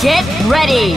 Get ready!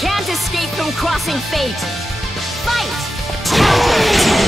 Can't escape from crossing fate! Fight!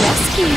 Rescue.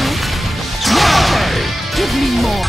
Give me more!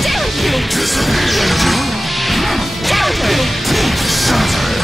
Dare you! Dare you!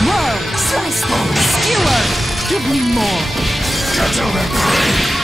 Whirl. Slice them. Skewer! Give me more! To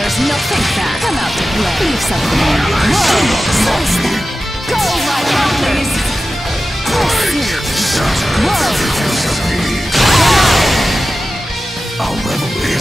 There's nothing back! Come out to play. Leave something. Slice them. Go right now, please! Our rebel is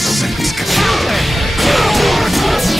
a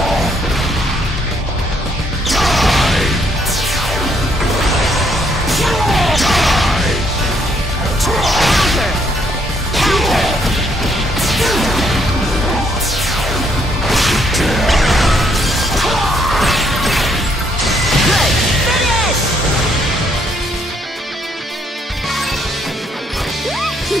Your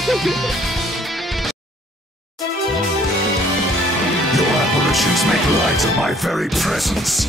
apparitions make light of my very presence.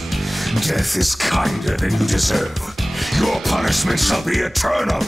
Death is kinder than you deserve. Your punishment shall be eternal.